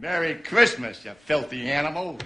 Merry Christmas, you filthy animal.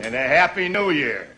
And a Happy New Year.